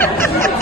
Ha ha ha!